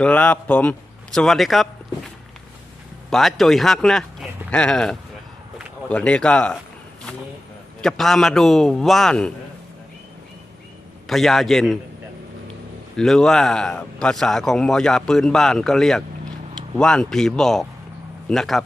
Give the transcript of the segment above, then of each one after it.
ครับผม สวัสดีครับป๋าจุยฮักนะ วันนี้ก็จะพามาดูว่านพญาเย็น หรือว่าภาษาของมอยาพื้นบ้านก็เรียกว่านผีบอกนะครับ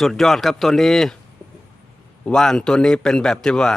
สุดยอดครับตัวนี้ ว่านตัวนี้เป็นแบบที่ว่า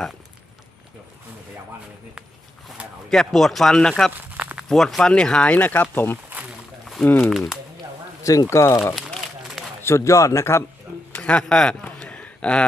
แก้ปวดฟันนะครับ ปวดฟันนี่หายนะครับผม อืม ซึ่งก็สุดยอดนะครับอ่า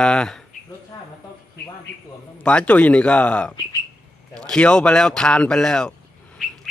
ป๋าจุยนี่ก็เคี้ยวไปแล้วทานไปแล้ว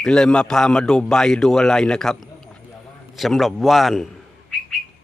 ก็เลยมาพามาดูใบดูอะไรนะครับสำหรับว่าน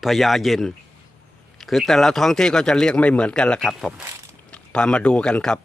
พญาเย็น คือแต่ละท้องที่ก็จะเรียกไม่เหมือนกันละครับ ผม พามาดูกันครับ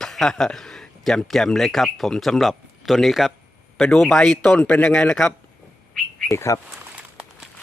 แจ่มๆเลยครับ ผมสำหรับตัวนี้ครับ ไปดูใบต้นเป็นยังไงนะครับนี่ครับ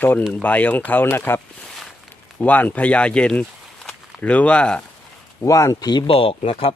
ต้นใบของเขานะครับ ว่านพญาเย็น หรือว่าว่านผีบอกนะครับ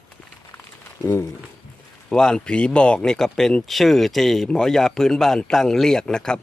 ว่านผีบอกนี่ก็เป็นชื่อที่หมอยาพื้นบ้านตั้งเรียกนะครับ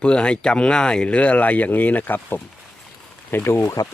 เพื่อให้จำง่ายหรืออะไรอย่างนี้นะครับ ผมให้ดูครับ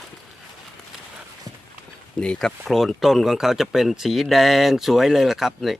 นี่ครับโคลนต้นของเขาจะเป็นสีแดงสวยเลยละครับนี่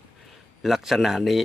ลักษณะนี้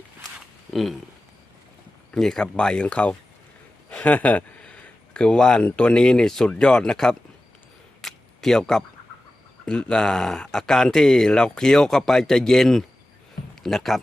อืมนี่ครับใบของเขา คือว่านตัวนี้นี่สุดยอดนะครับ เกี่ยวกับอาอาการที่เราเคี้ยวเข้าไปจะเย็นนะครับ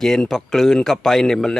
เย็นพอกลืนเข้าไปเนี่ยมัน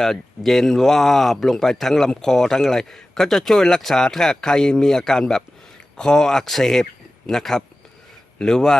เย็นวาบลงไปทั้งลำคอทั้งอะไรเขาจะช่วยรักษาถ้าใครมีอาการแบบคออักเสบนะครับ หรือว่า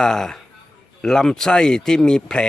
ลำไส้ที่มีแผล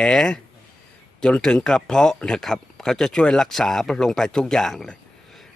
จนถึงกระเพาะนะครับ เขาจะช่วยรักษาลงไปทุกอย่างเลย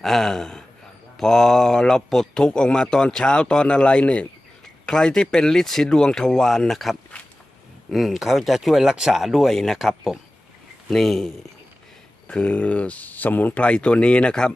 อ่า พอเราปลดทุกข์ออกมาตอนเช้าตอนอะไรเนี่ยใครที่เป็นฤทธิ์สีดวงทวารนะครับ อืมเขาจะช่วยรักษาด้วยนะครับผมนี่คือสมุนไพรตัวนี้นะครับ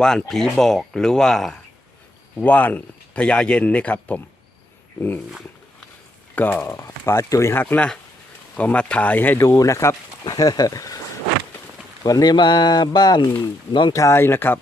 ว่านผีบอกหรือว่าว่านพญาเย็นนี่ครับผมอืมก็ป๋าจุยฮักนะ ก็มาถ่ายให้ดูนะครับ วันนี้มาบ้านน้องชายนะครับ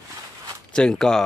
ซึ่งก็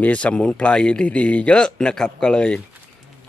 มีสมุนไพรดีๆ เยอะนะครับ ก็เลย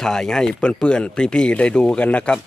ถ่ายให้เพื่อนๆ พี่ๆ ได้ดูกันนะครับ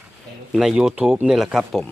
ใน YouTube นี่แหละครับผม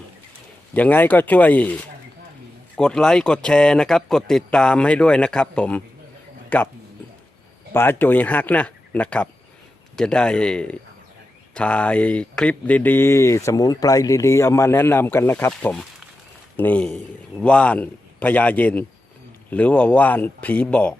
ยังไงก็ช่วยกดไลค์กดแชร์นะครับ กดติดตามให้ด้วยนะครับผมกับป๋าจุยฮักนะนะครับ จะได้ถ่ายคลิปดีๆ สมุนไพรดีๆ เอามาแนะนำกันนะครับผม นี่ว่านพญาเย็น หรือว่าว่านผีบอก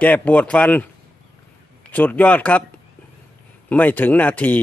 แก้ปวดฟัน สุดยอดครับ ไม่ถึงนาที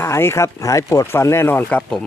หายครับ หายปวดฟันแน่นอนครับผม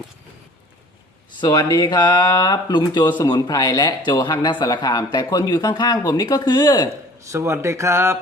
สวัสดีครับ ลุงโจสมุนไพรและโจฮักนักสารคาม แต่คนอยู่ข้างๆผมนี่ก็คือ สวัสดีครับ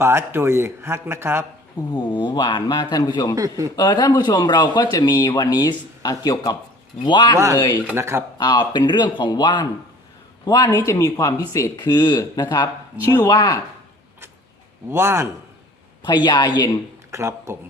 ป๋าจุยฮักนะครับโอ้โหหวานมากท่านผู้ชม เออท่านผู้ชมเราก็จะมีวันนี้อะเกี่ยวกับ ว่านว่านเลยนะครับอ่าเป็นเรื่องของว่าน ว่านนี้จะมีความพิเศษคือนะครับ ชื่อว่า ว่านพญาเย็นครับผม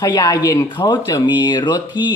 พญาเย็นเขาจะมีรสที่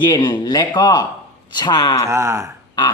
เย็นและก็ชาชาอะ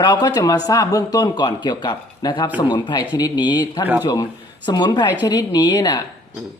เราก็จะมาทราบเบื้องต้นก่อนเกี่ยวกับนะครับ สมุนไพรชนิดนี้ท่านครับผู้ชม สมุนไพรชนิดนี้น่ะ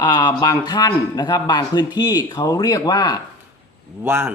อ่าบางท่านนะครับ บางพื้นที่เขาเรียกว่า ว่าน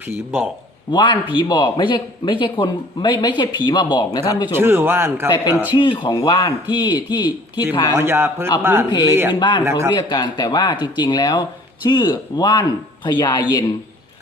ผีบอก ว่านผีบอกไม่ใช่ไม่ใช่คนไม่ไม่ใช่ผีมาบอกนะท่านผู้ชมชื่อว่านครับแต่เป็นชื่อของว่านที่ที่ที่ที่ทางหมอยาพื้นอ่บ้านเพเรียกพื้นบ้านนะครับเขาเรียกกัน แต่ว่าจริง ๆแล้ว ชื่อว่านพญาเย็น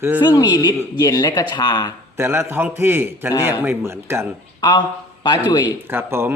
คือซึ่งมีฤทธิ์เย็นและก็ชา แต่ละท้องที่จะเรียกอ่าไม่เหมือนกัน เอาป๋าจุ๋ยครับผม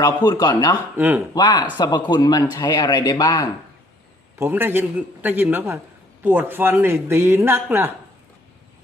เราพูดก่อนเนาะอืมว่าสรรพคุณมันใช้อะไรได้บ้าง ผมได้ยินได้ยินมาว่า ปวดฟันนี่ดีนักนะ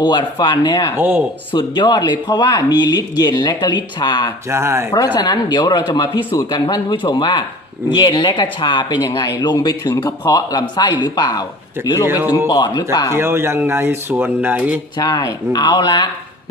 ปวดฟันเนี่ยโอ้ สุดยอดเลยเพราะว่ามีฤทธิ์เย็นและก็ฤทธิ์ชา ใช่เพราะฉะนั้นเดี๋ยวเราจะมาพิสูจน์กันท่านผู้ชมว่า เย็นและก็ชาเป็นยังไง ลงไปถึงกระเพาะลำไส้หรือเปล่า จะหรือลงไปถึงปอดหรือเปล่า จะเคี้ยวยังไงส่วนไหน ใช่ อืมเอาละ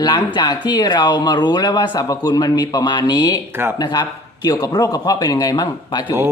หลังจากที่เรามารู้แล้วว่าสรรพคุณมันมีประมาณนี้ครับ นะครับ เกี่ยวกับโรคกระเพาะเป็นยังไงมั่งป๋าจุ๋ย โอ้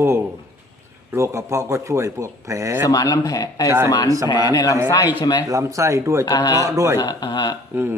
โรคกระเพาะก็ช่วยพวกแผล สมานลำแผลไอ้ใช่สมานแผลในลำไส้ใช่ไหมลำไส้ด้วยกระเพาะด้วย อ่าฮะอ่าฮะอืม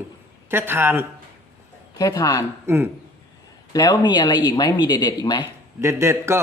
แค่ทาน แค่ทาน อืม แล้วมีอะไรอีกไหมมีเด็ดๆอีกไหมเด็ดๆก็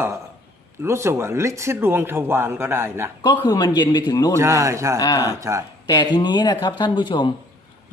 รู้สึกว่าลิซิดวงทวารก็ได้นะ ก็คือมันเย็นไปถึงนู่นใช่นะใช่อ่าใช่ใช่ แต่ทีนี้นะครับท่านผู้ชม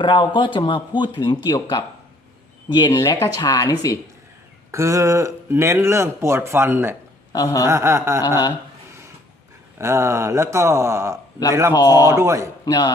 เราก็จะมาพูดถึงเกี่ยวกับเย็นและก็ชานี่สิ คือเน้นเรื่องปวดฟันเนี่ย อ่าฮะอ่าฮะเออแล้วก็ในลำคอด้วยอ่า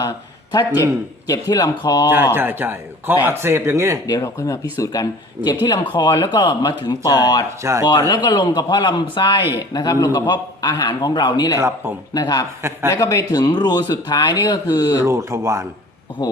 ถ้าเจ็บอืมเจ็บที่ลำคอใช่ใช่ใช่คอแต่อักเสบอย่างนี้เดี๋ยวเราค่อยมาพิสูจน์กัน เจ็บที่ลำคอแล้วก็มาถึงปอดใช่ใช่ปอดใช่แล้วก็ลงกระเพาะลำไส้นะครับอืมลงกระเพาะอาหารของเรานี่แหละครับผมนะครับ แล้วก็ไปถึงรูสุดท้ายนี่ก็คือรูทวารโอ้โห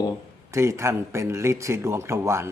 ที่ท่านเป็นลิซิดวงทวาร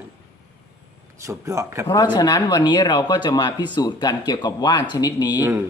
สุดยอดครับ เพราะฉะนั้นวันนี้เราก็จะมาพิสูจน์กันเกี่ยวกับว่านชนิดนี้อืม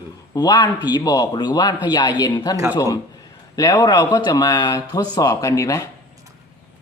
ว่านผีบอกหรือว่านพญาเย็นท่านครัผู้บชมผมแล้วเราก็จะมาทดสอบกันดีไหม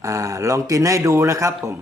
อ่า ลองกินให้ดูนะครับผม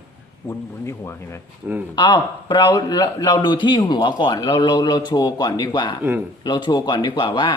วุ้นวุ้นที่หัวเห็นไหมอืมอ้าวเราเราเราดูที่หัวก่อน เราเราเราโชว์ก่อนดีกว่าอืมเราโชว์ก่อนดีกว่าว่า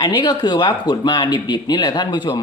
อันนี้ก็คือว่าขุดมาดิบๆนี่แหละท่านผู้ชม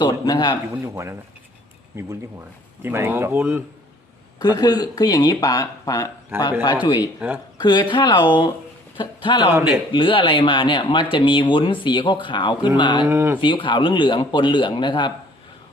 สดๆนะครับมีวุ้นที่หัวนั่นแหละมีวุ้นที่หัวที่อ๋มาอีกดออก คุณคือคือคืออย่างนี้ป๋าป๋าหายป๋าไปแล้วป๋าจุ๋ยฮะ คือถ้าเราถ้าถ้าเราถ้าเราเด็เด็ดดหรืออะไรมาเนี่ย มันจะมีวุ้นสีขาวๆขึ้นมา อืม สีขาวเหลืองๆปนเหลืองนะครับ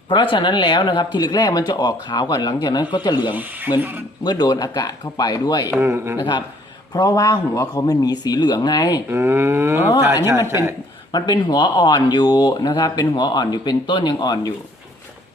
เพราะฉะนั้นแล้วนะครับ ทีแรกๆมันจะออกขาวก่อนหลังจากนั้นก็จะเหลืองเหมือนเมื่อโดนอากาศเข้าไปด้วยอืมอืมนะครับ เพราะว่าหัวเขามันมีสีเหลืองไง อืมเออใช่อันนี้ใช่มันเป็นใช่มันเป็นหัวอ่อนอยู่นะครับ เป็นหัวอ่อนอยู่เป็นต้นยังอ่อนอยู่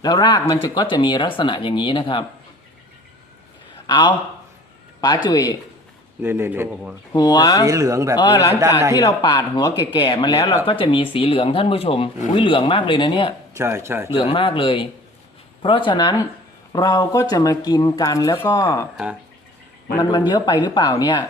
แล้วรากมันจะก็จะมีลักษณะอย่างนี้นะครับ เอาป๋าจุ๋ยนี่นี่โชนี่ว์หัวหัวสีเหลืองแบบนี้เออหลังจากด้านในที่เราปาดหัวแก่ๆมาแล้ว ครับเราก็จะมีสีเหลืองท่านผู้ชมอุ้ยเหลืองมากเลยนะเนี่ย ใช่ใช่ใช่ เหลืองมากเลย เพราะฉะนั้นเราก็จะมากินกันแล้วก็ฮะมันมันเยอะไปหรือเปล่าเนี่ย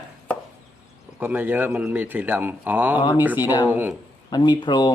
ก็ไม่เยอะมันมีสีดำอ๋ออ๋อมันมีเป็นสีโพดรงำมันมีโพรง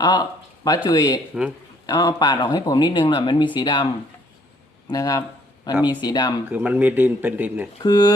เอาป๋าจุยหืมเอาปาดออกให้ผมนิดนึงหน่อยมันมีสีดำนะครับ มันครับมีสีดำคือมันมีดินเป็นดินเนี่ย คือ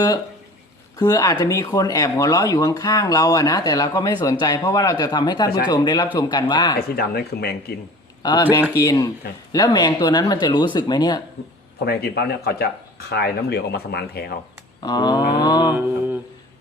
คืออาจจะมีคนแอบหัวเราะอยู่ข้างๆเราอะนะ แต่เราก็ไม่สนใจ เพราะว่าเราจะทำให้ท่านผู้ชมได้รับชมกันว่า ไอ้ที่ดำนั่นคือแมงกิน เออแมงกิน ครับ แล้วแมงตัวนั้นมันจะรู้สึกไหมเนี่ย พอแมงกินปั๊บเนี่ยเขาจะคายน้ำเหลืองออกมาสมานแผลเอาอ๋อม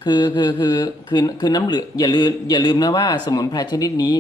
คือคือคือคือคือน้ำเหลืองอย่าลืมอย่าลืมนะว่าสมุนไพรชนิดนี้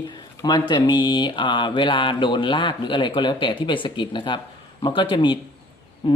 มันจะมีอ่าเวลาโดนลากหรืออะไรก็แล้วแต่ที่ไปสะกิดนะครับ มันก็จะมี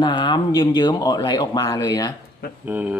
น้ำเยิ้มๆออกไหลออกมาเลยนะอืม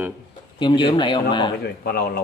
เยิ้มๆไหลออกมา เรไม่ด้วยเพราะเราเรา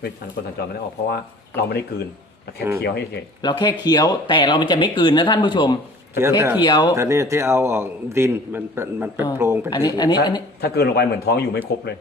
เป็นคนสัญจรไม่ได้ออกเพราะว่าเราไม่ได้กลืนเราแค่อืมเคี้ยวให้เฉยเราแค่เคี้ยว แต่เรามันจะไม่กลืนนะท่านผู้ชมเคี้ยวแค่แต่เคี้ยว แต่นี่ที่เอาออกดินมันเป็นมันเป็นโพรงเป็นอันดินี้นอันนี้ ถ้าอันนี้ถ้ากลืนลงไปเหมือนท้องอยู่ไม่ครบเลย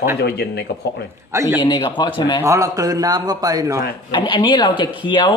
ท้องจะเย็นในกระเพาะเลยไอ้ที่ยะเย็นในกระเพาะใช่ไหมอ๋อเรากลืนน้ำเข้าไปเนาะ ใช่อันอันนี้เราจะเคี้ยว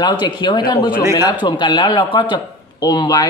เราจะเคี้ยวให้ท่านผู้ชมแล้วอมไว้ได้รับชมกันแล้ว เราก็จะอมไว้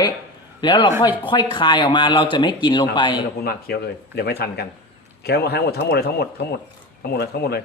แล้วเราค่อยค่อยคายออกมาเราจะไม่กินลงไปเราพูดมากเคี้ยวเลย เดี๋ยวไม่ทันกันเคี้ยวให้หมดทั้งหมดเลยทั้งหมดทั้งหมดทั้งหมดเลยทั้งหมดเลย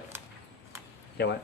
เคี้ยวไว้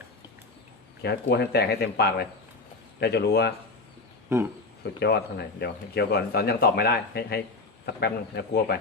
เคี้ยวให้กลัวให้แตกให้เต็มปากเลยแล้วจะรู้ว่า อืมสุดยอดเท่าไหร่เดี๋ยวให้เคี้ยวก่อนตอนยังตอบไม่ได้ ให้ให้สักแป๊บหนึงแล้วกลัวไป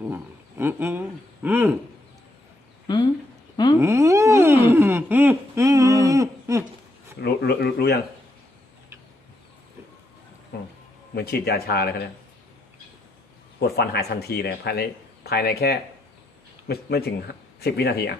อืมอืมอืมอืมอืมอืมอืมอืมอืมอืมรู้รู้รู้รู้ยังอืม เหมือนฉีดยาชาเลยครับเนี่ยปวดฟันหายทันทีเลย ภายในภายในแค่ ไม่ไม่ถึงสิบวินาทีอะ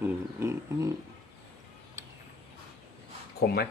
อืมอืมอืมขมไหม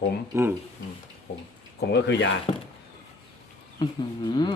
ขมอืมอืมขมขมก็คือยาอื้อหือ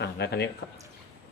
อะแล้วคันนี้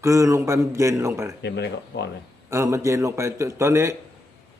กลืนลงไปมันเย็นลงไปเลยเย็นไปเลยก่อนเลย เออ มันเย็นลงไปตอนนี้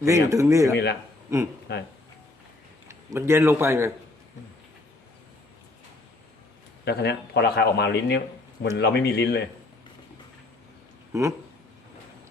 วิ่งถึงนี่ถึงนี่แล้วแล้วอืมใช่ มันเย็นลงไปไงแล้วคันนี้ยพอราคายออกมาลิ้นเนี่ยเหมือนเราไม่มีลิ้นเลยหืม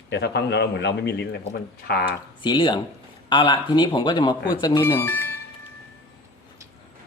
เดี๋ยวสักพักเราเหมือนเราไม่มีลิ้นเลยเพราะมันชา สีเหลือง เอาละทีนี้ผมก็จะมาพูดสักนิดหนึ่ง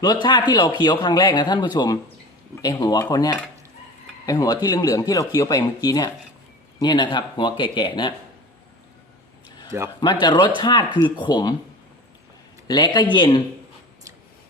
รสชาติที่เราเคี้ยวครั้งแรกนะท่านผู้ชมไอหัวคนเนี้ยไอ หัวที่เหลืองๆที่เราเคี้ยวไปเมื่อกี้เนี่ยเนี่ยนะครับ หัวแก่ๆนะเดี๋ยวมันจะรสชาติคือขม และก็เย็น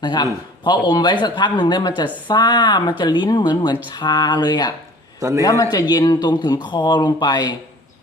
นะครับอืมพออมไว้สักพักหนึ่งเนี่ยมันจะซ่ามันจะลิ้นเหมือนเหมือนชาเลยอะ่ะตอนนี้แล้วมันจะเย็นตรงถึงคอลงไป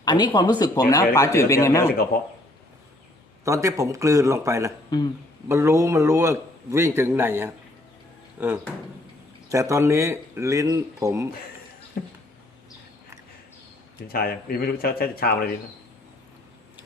อันนี้ความรู้สึกผมนะป๋าจุ๋ยเป็นไงบ้างดี๋วถึงกระเพาะตอนที่ผมกลืนลงไปนะอืมมันรู้มันรู้ว่าวิ่งถึงไหนอะเออแต่ตอนนี้ลิ้นผม ลิ้นชายังลิ้นไม่รู้ใช่ใช่ชาอะไรลิ้นนะ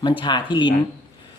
มันชาที่ลิ้น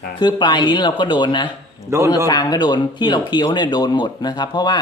ชา คือปลายลิ้นเราก็โดนนะโดนตรงโดนกลางก็โดนที่อืมเราเคี้ยวเนี่ยโดนหมดนะครับ เพราะว่า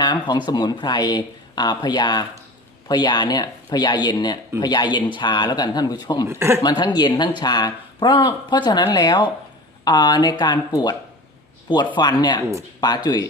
น้ำของสมุนไพรอ่าพญาพญาเนี่ยพญาเย็นเนี่ยพญาเย็นชาแล้วกันท่านผู้ชม มันทั้งเย็นทั้งชา เพราะเพราะฉะนั้นแล้วอ่าในการปวดปวดฟันเนี่ยอืม ป๋าจุ๋ย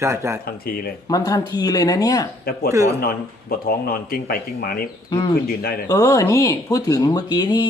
ใช่ใช่ ทันทีเลย มันทันทีเลยนะเนี่ย แล้วปวดคือท้องนอนปวดท้องนอนกิ้งไปกิ้งมานี่อืมขึ้นยืนได้เลย เออ นี่พูดถึงเมื่อกี้ที่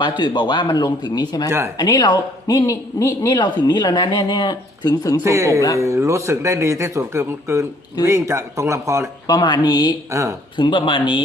ป้าจุ๋ยบอกว่ามันลงถึงนี้ใช่ไหมใช่ อันนี้เรานี่นี่นี่นี่เราถึงนี้แล้วนะเนี่ยเนี่ยถึงถึงทรงที่อกแล้ว รู้สึกได้ดีที่สุดคือมันกลืนคือ วิ่งจากตรงลำคอเนี่ยประมาณนี้เออถึงประมาณนี้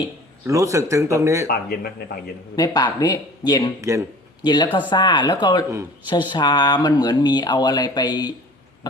รู้สึกถึงตรงนี้ปากเย็นไหมในปากเย็นไหมในปากนี้เย็น เย็น เย็นแล้วก็ซ่าแล้วก็อืม ชาชาๆมันเหมือนมีเอาอะไรไป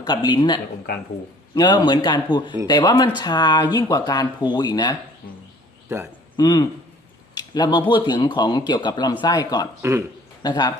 กับลิ้นน่ะ ในองค์การภู เออเหมือนการพูอืมแต่ว่ามันชายิ่งกว่าการพูอีกนะใช่อืม เรามาพูดถึงของเกี่ยวกับลำไส้ก่อนอืมนะครับ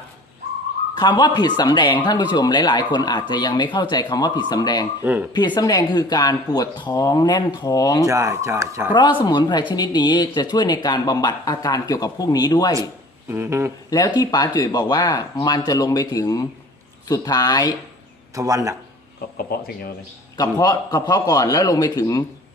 คำว่าผิดสำแดงท่านผู้ชมหลาย ๆ คนอาจจะยังไม่เข้าใจคำว่าผิดสำแดงอืมผิดสำแดงคือการปวดท้องแน่นท้องใช่ใช่ใช่เพราะสมุนไพรชนิดนี้จะช่วยในการบำบัดอาการเกี่ยวกับพวกนี้ด้วยอือฮึแล้วที่ป๋าจุ๋ยบอกว่ามันจะลงไปถึงสุดท้ายทวันหนักก็กระเพาะสิ่งเดียวเลย กระเพาะกระเพาะก่อนแล้วลงไปถึง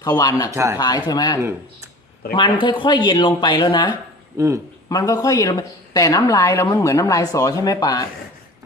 ทวารน่ะใช่ สุดท้ายใช่ไหมอืมตอแรกมันค่อยๆเย็นลงไปแล้วนะอืมมันค่อยๆเย็นลงไปแต่น้ำลายเรามันเหมือนน้ำลายสอใช่ไหมป๋า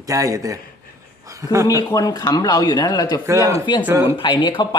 ใช่เต้ คือมีคนขำเราอยู่นะเราจะเฟี้ยงคือ เฟี้ยงคือสมุนไพรเนี้ยเข้าไป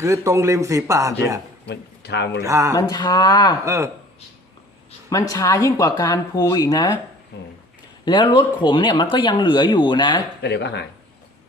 คือตรงริมฝีปากเย็นเนี่ยมันชาหมดเลย อ่ามันชา เออ มันชายิ่งกว่าการพูอีกนะ อืม แล้วรสขมเนี่ยมันก็ยังเหลืออยู่นะแต่เดี๋ยวก็หาย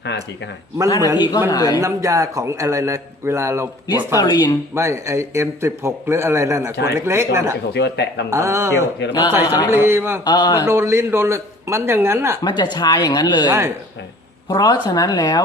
ห้านาทีก็หาย มันเหมือนห้านาทีก็มันเหมือนหายน้ำยาของอะไรนะ เวลาเราปวดฟัน Listerine ไม่ไอเอ็มสิบหกหรืออะไรนั่นน่ะขวดเล็กๆนั่นน่ะไอ้พวกที่ว่าแตะลำเออ เที่ยวเที่ยวแล้วมัมันนใส่สำลีมาเออ มันโดนลิ้นโดนเลยมันอย่างนั้นน่ะมันจะชาอย่างนั้นเลย ใช่ใช่เพราะฉะนั้นแล้ว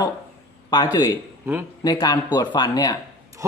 ป๋าจุ๋ยหืมในการปวดฟันเนี่ย โห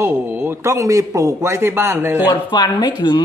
ต้องมีปลูกไว้ที่บ้านเลยแหปละ วดฟันไม่ถึง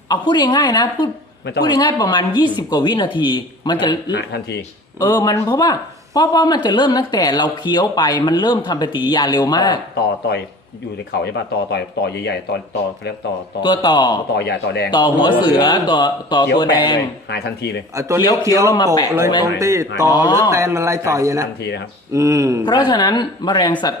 เอาพูดง่ายๆนะพูดไม่ต้องพูดง่ายๆประมาณ 20 กว่าวินาที มันจะ หายทันที เออมันเพราะว่า เพราะเพราะมันจะเริ่มตั้งแต่เราเคี้ยวไปมันเริ่มทำปฏิกิริยาเร็วมาก ต่อต่อยอยู่ในเขาใช่ป่ะต่อต่อยต่อใหญ่ๆต่อต่อเขาเรียกต่อต่อตัวต่อ ต่อใหญ่ต่อแดงต่อหัวเสือต่อต่อเคี้ยตัวแดปะง เลยหายทันทีเลยอะตัวเคี้ยวเคี้ยวแล้วมาแปะเลยใช่ไหมตรงที่หายต่อหรืออ๋อแตนอะไรต่อยนะทันทีนะครับ อืม เพราะฉะนั้นแมลงสัตว์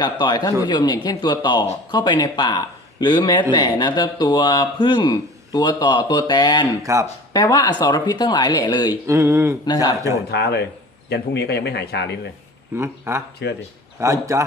กัดต่อยท่านผู้ชมอย่างเช่นตัวต่อเข้าไปในป่ากหรือแม้แต่นะถ้าตัวพึ่งตัวต่อตัวแตน ครับ แปลว่าอสรพิษทั้งหลายแหละเลยอืมนะครับใช่ที่ผมท้าเลย ยันพรุ่งนี้ก็ยังไม่หายชาลิ้นเลย หืมฮะเชื่อดิอาจ้ะ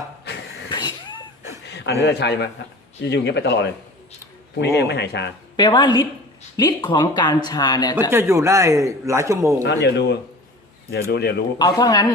อันนี้จะชาอยู่ไหมอยู่อย่างเงี้ยไปตลอดเลยพรุ่งนี้ก็ยังไม่หายชาแปลว่าฤทธิ์ฤทธิ์ของการชาเนี่ยมันจะจะอยู่ได้หลายชั่วโมง อะเดี๋ยวดู เดี๋ยวดูเดี๋ยวรู้ เอาถ้างั้น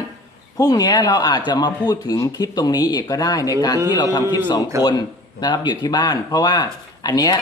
พรุ่งนี้เราอาจจะมาพูดถึงคลิปตรงนี้อีกก็ได้ในการที่เราทำคลิปสองคนนะครับอยู่ที่บ้าน เพราะว่าอันเนี้ย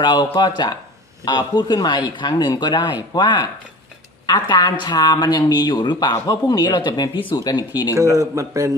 เราก็จะอ่าพูดขึ้นมาอีกครั้งหนึ่งก็ได้ เพราะว่า อาการชามันยังมีอยู่หรือเปล่า เพราะพรุ่งนี้เราจะเป็นพิสูจน์กันอีกทีหนึ่งคือมันเป็น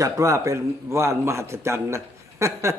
จัดว่าเป็นว่านมหัศจรรย์นะ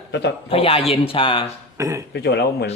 แล้วตอนพญาเย็นชา พี่โจแล้วเหมือน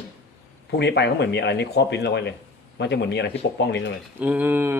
พรุ่งนี้ไปเขาเหมือนมีอะไรนี่ครอบลิ้นเราไว้เลย มันจะเหมือนมีอะไรที่ปกป้องลิ้นเราเลยอื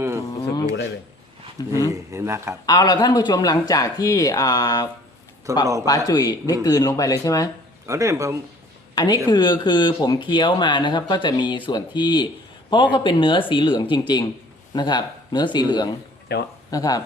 มรู้สึกรู้ได้เลย นี่เห็นไหมครับ เอาละท่านผู้ชมหลังจากที่อ่าทดลองไปปาจุ๋ยได้กลืนลงไปเลยใช่ไหมเอาเนี่ยผม อันนี้คือคือผมเคี้ยวมานะครับ ก็จะมีส่วนที่ เพราะว่าก็เป็นเนื้อสีเหลืองจริง ๆนะครับ เนื้อสีเหลืองแต่ว่านะครับ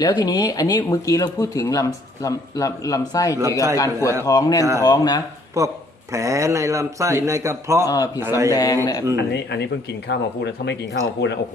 แล้วทีนี้อันนี้เมื่อกี้เราพูดถึงลำลำลำลำไส้เกี่ยวกับการปวดท้องแน่นท้องนะ พวกแผลในลำไส้ในกระเพาะเออผิดอะไรอย่างสำแดงเนี่ยอืมอันนี้อันนี้เพิ่งกินข้าวมาพูดนะถ้าไม่กินข้าวมาพูดนะโอ้โห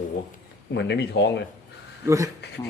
เหมือนไม่มีท้องเลยดูอ๋อ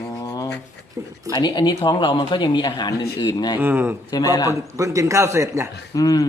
อันนี้อันนี้ท้องเรามันก็ยังมีอาหารอื่นๆไงอืมใช่ไหมก็ล่ะเพิ่งเพิ่งกินข้าวเสร็จไงอืม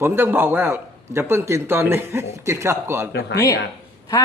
ผมต้องบอกว่า อย่าเพิ่งกินตอนนี้ กินข้าวก่อนแล้วหายนี่ยาก ถ้า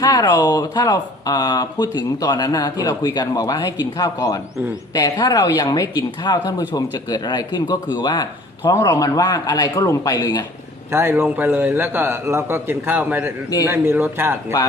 ถ้าเราถ้าเราอ่าพูดถึงตอนนั้นนะที่เราคุยกันบอกว่าให้กินข้าวก่อน อืม แต่ถ้าเรายังไม่กินข้าวท่านผู้ชมจะเกิดอะไรขึ้นก็คือว่าท้องเรามันว่างอะไรก็ลงไปเลยไง ใช่ลงไปเลยแล้วก็เราก็กินข้าวไม่ได้นี่ ไม่มีรสชาติไง ป้า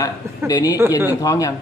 เดี๋ยวนี้เย็นถึงท้องยัง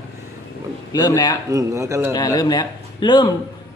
เริ่มแล้ว อืมมันก็เริ่มอ่าเริ่มแล้วเริ่ม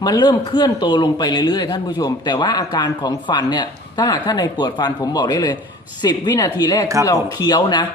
มันเริ่มเคลื่อนตัวลงไปเรื่อยๆท่านผู้ชม แต่ว่าอาการของฟันเนี่ย ถ้าหากท่านในปวดฟันผมบอกได้เลย สิบวินาทีแรกที่เราเคี้ยวนะ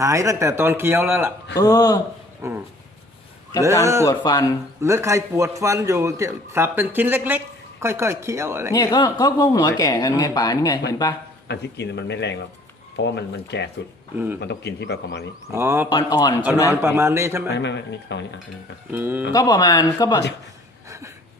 หายตั้งแต่ตอนเคี้ยวแล้วล่ะ เอออืมแล้วการปวดฟัน หรือใครปวดฟันอยู่สับเป็นชิ้นเล็ก ๆ ค่อยๆเคี้ยวอะไรเนี่ยก็ก็ก็หัวแก่กันไงป๋านี่ไงเห็นปะอันที่กินมันไม่แรงหรอกเพราะว่ามันมันแก่สุด อืมมันต้องกินที่แบบประมาณนี้อ๋ออ่อนๆเอาใช่ไหมนอนประมาณนี้ใช่ไหมไม่ไม่ไม่อันนี้ตอนนี้อะอันนี้อะอืมก็ประมาณก็ประ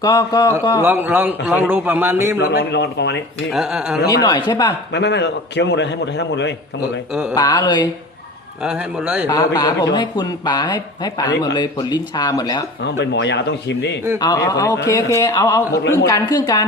ก็ก็ก็ลองลองลองดูประมาณนี้ลมัองนลไหมองลองประมาณนี้นี่อะอะอะนิดหน่อยใช่ปะไม่ไม่ไม่เราเคี้ยวหมดเลยให้หมดให้ทั้งหมดเลยทั้งหมดเลยเออเออป๋าเลยเออให้หมดเลยป๋าเออไปป๋าโยนไปผมโยนให้คุณป๋าให้ให้ป๋าอันนี้หมดเลยผลลิ้นชาหมดแล้วอ๋อเป็นหมอยาต้องชิมดิเอาเอาเอาโอเคโอเคเอาเอาหมดคเลยรึ่งหมดกันครึ่งกัน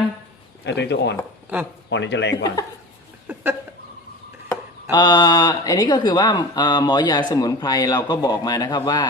ไอ้ตัวนี้ตัวอ่อนอะอ่อนนี่จะแรงกว่าเอ่ออันนี้ก็คือว่าเอ่อหมอยาสมุนไพรเราก็บอกมานะครับว่า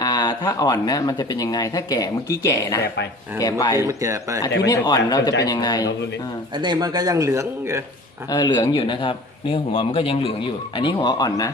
อ่าถ้าอ่อนนะมันจะเป็นยังไงถ้าแก่เมื่อกี้แก่นะ แก่ไปอะแก่ไป เมื่อกี้มันแก่ไปอาทีนี้อ่อนเราจะเป็นยังไงลองดูดิอ่าอันนี้มันก็ยังเหลืองอยู่อะเออเหลืองอยู่นะครับเนื้อหัวมันก็ยังเหลืองอยู่ อันนี้หัวอ่อนนะ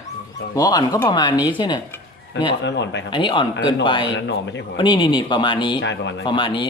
หัวอ่อนก็ประมาณนี้ใช่ไหมนั่นเนี่ยอ่อนนั่นอ่อนไปครับอันนี้อ่อนเกินไปอันนั้นหนอไม่ใช่หัว อ๋อนี่นี่นี่ประมาณนี้ ใช่ประมาณนั้น ประมาณนี้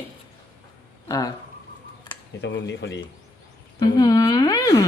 อ่า นี่ต้องรุ่นนี้พอดีอื้อหือ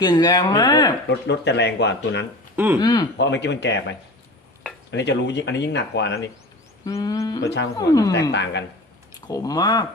กลิ่นแรงมากรสรสจะแรงกว่าตัวนั้น อืม อืมเพราะเมื่อกี้มันแก่ไปอั นนี้จะรู้ยิ่งอันนี้ยิ่งหนักกว่านั้นอีกอืมรสชาติของหัวมันแตกต่างกันขมมาก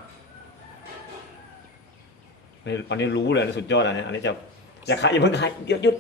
อันนี้อันนี้รู้เลยนะสุดยอดอันนี้อันนี้จะอย่าขายอย่าเพิ่งขายหยุดหยุด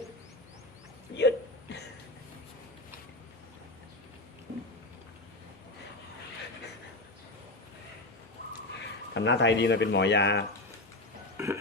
หยุดทำหน้าไทยดีเลยเป็นหมอยา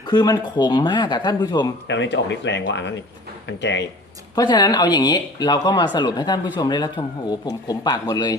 คือมันขมมากอะท่านผู้ชมแต่อันนี้จะออกฤทธิ์แรงกว่าอันนั้นอีกมันแก่อีก เพราะฉะนั้นเอาอย่างนี้เราก็มาสรุปให้ท่านผู้ชมได้รับชมโอ้โหผมขมปากหมดเลย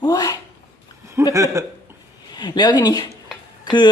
โอ้ย แล้วทีนี้คือ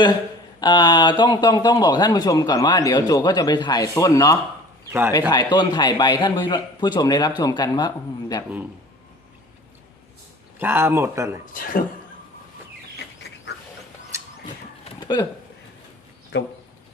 อ่าต้องต้องต้องบอกท่านผู้ชมก่อนว่าเดี๋ยวโจก็จะไปถ่ายต้นเนาะใช่ไปถ่ายต้นถ่ายใบท่านผู้ผู้ชมได้รับชมกันว่าอืมแบบอืมชาหมดแล้วนะเออก็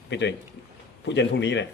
ไปจุยพูดเย็นพรุ่งนี้เลย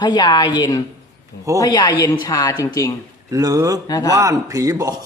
พญาเย็นโอ้ พญาเย็นชาจริง หรือนะครับ ว่านผีบอก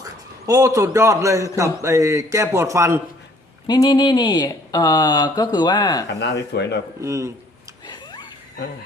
โอ้สุดยอดเลยกับไอ้แก้ปวดฟัน ๆ นี่นี่นี่นี่เอ่อก็คือว่าทำหน้าสวยๆหน่อยอืม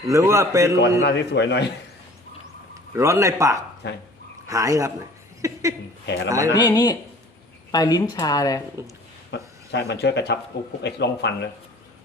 หรือว่าเป็น ก่อนทำหน้าสวยๆหน่อย ร้อนในปาก ใช่หายครับ แผลแล้วมันนี่นะนี่ปลายลิ้นชาเลย ใช่ มันช่วยกระชับพวกพวกไอ้ร่องฟันเลย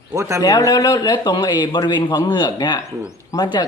โอ้ทำ แล้วแล้วแล้วแล้วตรงไอ้บริเวณของเหงือกเนี่ย อืม มันจะ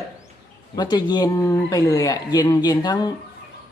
มันจะเย็นไปเลยอะ เย็นเย็นทั้ง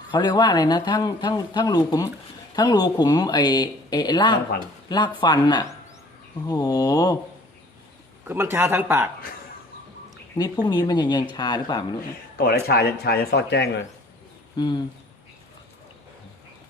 เขาเรียกว่าอะไรนะทั้งทั้งทั้งรูขุม ทั้งรูขุมไอ้ไอ้ไอ้ลากลากฟัน ลากฟันอะโอ้โห คือมันชาทั้งปากนี่พรุ่งนี้มันยังยังชาหรือเปล่าไม่รู้ก็บอกแล้วชายันชายันซอดแจ้งเลย อืม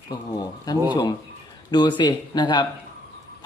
โอ้โห ท่านผู้ชม ดูสินะครับ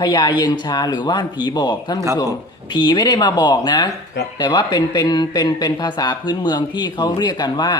พญาเย็นชาหรือว่านผีบอกท่านผู้ชม ผีไม่ได้มาบอกนะครับแต่ว่าเป็นเป็นเป็นเป็นภาษาพื้นเมืองที่เขาเรียกกันว่า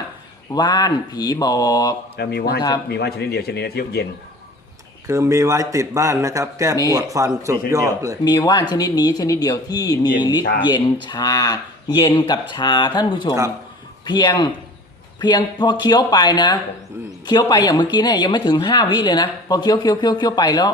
ว่านผีบอกแล้วมีว่านนะครับมีว่านชนิดเดียวชนิดที่เย็น คือมีไว้ติดบ้านนะครับ แก้นี่ปวดฟันสุดยอดเลยมีว่านชนิดนี้ชนิดเดียวที่มีเย็นฤทธิ์ชาเย็นชา เย็นกับชาท่านผู้ชมครับเพียงเพียงพอเคี้ยวไปนะอืมเคี้ยวไปอย่างเมื่อกี้เนี่ยยังไม่ถึงห้าวิเลยนะพอเคี้ยวเคี้ยวเคี้ยวเคี้ยวไปแล้ว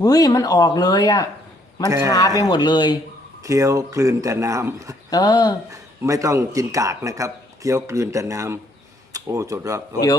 เฮ้ยมันออกเลยอะ่ะ มันชาไปหมดเลย เคี้ยวกลืนแต่น้ำเออ ไม่ต้องกินกากนะครับ เคี้ยวกลืนแต่น้ำโอ้สุดยอดเดี๋ยว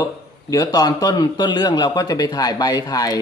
เดี๋ยวตอนต้นต้นเรื่องเราก็จะไปถ่ายใบถ่าย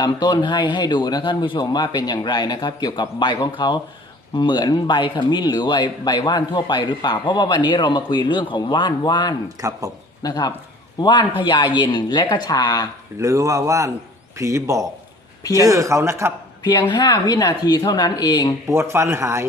ลำต้นให้ให้ดูนะท่านผู้ชมว่าเป็นอย่างไรนะครับ เกี่ยวกับใบของเขาเหมือนใบขมิ้นหรือใบใบว่านทั่วไปหรือเปล่า เพราะว่าวันนี้เรามาคุยเรื่องของว่านว่านครับผมนะครับ ว่านพญาเย็นและก็ชา หรือว่าว่านผีบอก เพียงชื่อเขานะครับ เพียงห้าวินาทีเท่านั้นเอง ปวดฟันหาย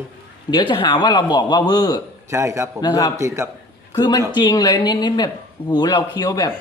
เดี๋ยวจะหาว่าเราบอกว่าเวอร์ ใช่ครับ ผมนะครับ เองจริงครับคือมันจริงเลยนี่นี่แบบหูเราเคี้ยวแบบ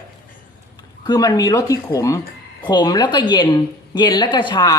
คือมันมีรสที่ขม ขมแล้วก็เย็น เย็นแล้วก็ชา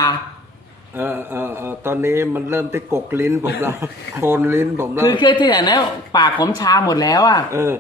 เออเออเออตอนนี้มันเริ่มที่กกลิ้นผมแล้ว โคนลิ้นผมแล้วคือคือที่แต่นั้นปากผมชาหมดแล้วอะ เออ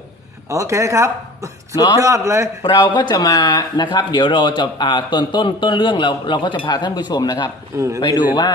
โอเคครับเนอะสุดยอดเลย เราก็จะมานะครับ เดี๋ยวเราจะอ่าต้นต้นต้นเรื่องเราเราก็จะพาท่านผู้ชมนะครับ อืมไปดูว่า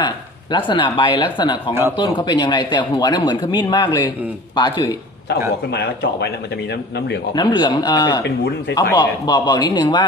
ลักษณะใบลักษณะของครับลำต้นเขาเป็นยังไงแต่หัวเนี่ยเหมือนขมิ้นมากเลยอืม ป๋าจุ๋ยถ้าเอาหัวขึ้นมาแล้วก็เจาะไว้นะมันจะมีน้ำน้ำเหลืองออกน้ำเหลืองเออเป็นเป็นวุ้นใสๆเอาบอกเลยบอกบอกนิดนึงว่า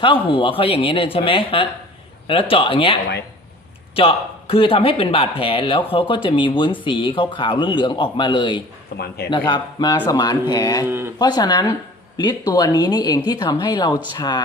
ถ้าหัวเขาอย่างนี้เนี่ยใช่ไหมฮะแล้วเจาะอย่างเงี้ย เอาไว้ เจาะคือทำให้เป็นบาดแผลแล้วเขาก็จะมีวุ้นสีขาวๆเหลืองๆออกมาเลยสมานแผลนะครับ มาสมานแผล อืม เพราะฉะนั้นฤทธิ์ตัวนี้นี่เองที่ทำให้เราชา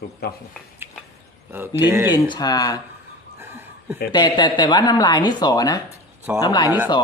ถูกต้องโอคลิ้นเย็นชา แต่แต่แต่ว่าน้ำลายนี่สอนะ สอน้ำลายนี่มาแล้วสอ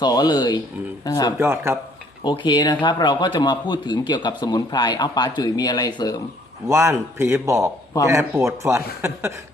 สอเลยอืมนะคสุรับ ดยอดครับ โอเคนะครับ เราก็จะมาพูดถึงเกี่ยวกับสมุนไพรเอาปาจุ๋ยมีอะไรเสริม ว่านผีบอกความ แก้ปวดฟัน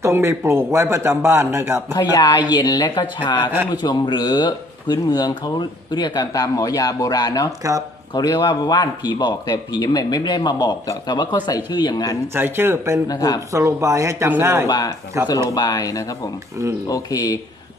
ต้องมีปลูกไว้ประจำบ้านนะครับพญาเย็นและก็ชา ท่านผู้ชมหรือพื้นเมืองเขาเรียกกันตามหมอยาโบราณเนาะครับ เขาเรียกว่าว่านผีบอกแต่ผีไม่ไม่ได้มาบอกแต่แต่ว่าเขาใส่ชื่ออย่างนั้น ใส่ชื่อเป็นนะครับกุศโลบายให้จำง่ายกุศโลบายครักุศโลบายนะครับผมอืมโอเค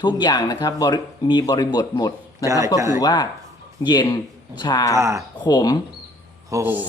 ทุกอย่างนะครับบริมีบริบทหมดนะครับ ใช่ก็คือใช่ว่า เย็นชาชาขมโอ้โห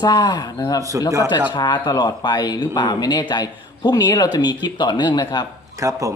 ซ่านะครับสุดยอดแล้วก็จะครับชาตลอดไปหรือเปล่าอืมไม่แน่ใจพรุ่งนี้เราจะมีคลิปต่อเนื่องนะครับ ครับผม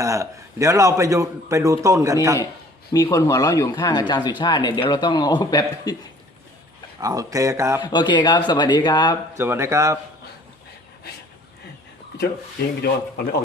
ฮะเดี๋ยวเราไปดูไปดูต้นกันครับมีคนหัวเราะอยู่ข้างๆอาจารย์สุชาติเนี่ยเดี๋ยวเราต้องเอาแบบโอเคครับ โอเคครับ สวัสดีครับ สวัสดีครับพี่โจจริงพี่โจเอาไม่ออก